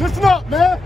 Listen up, man.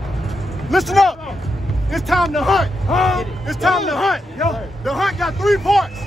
Listen up. It's time to hunt. Huh? It's time to hunt. Yo, the hunt got three parts.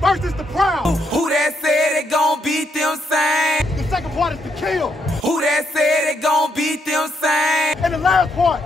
First is the prowl. Who that said it gon' beat them Saints? The second part is the kill. Who that said it gon' beat them Saints? And the last part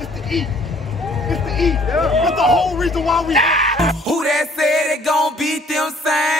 is to eat. It's to eat. It's the whole reason why we Who that said it gon' beat them Saints?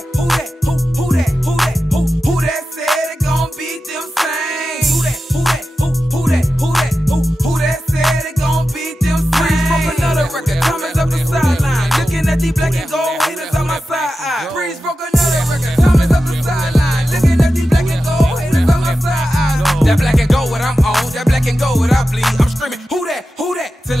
That? Who that? Who, who that? Who that? Who, who that said it gon' beat them Saints? Who that? Who that? Who, who that? Who that? Who, who that said it gon' beat them Saints? Broke another record, Thomas up the sideline, looking at the black and gold haters on my side. Brees broke another record, Thomas up the sideline, looking at the black and gold haters on my side. That black and gold what I'm on, that black and gold what I bleed. I'm screaming, who that? Who that? Till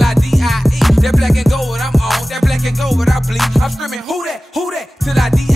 I D.I.E. That black and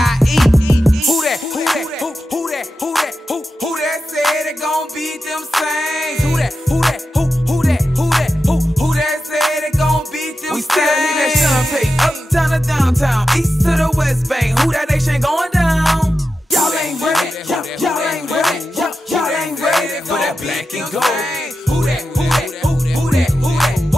N-I-E. Who that? Who that? Who, who that? Who that? Who, who that said it gon' be them Saints? Who that? Who that? Who, who that? Who that? Who, who that said it gon' be them Saints? We still need that champagne. Uptown to downtown, east to the west bank. Who that nation going down? Y'all ain't ready. Y'all ain't ready. Y'all ain't ready for that black and gold.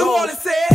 do all it said.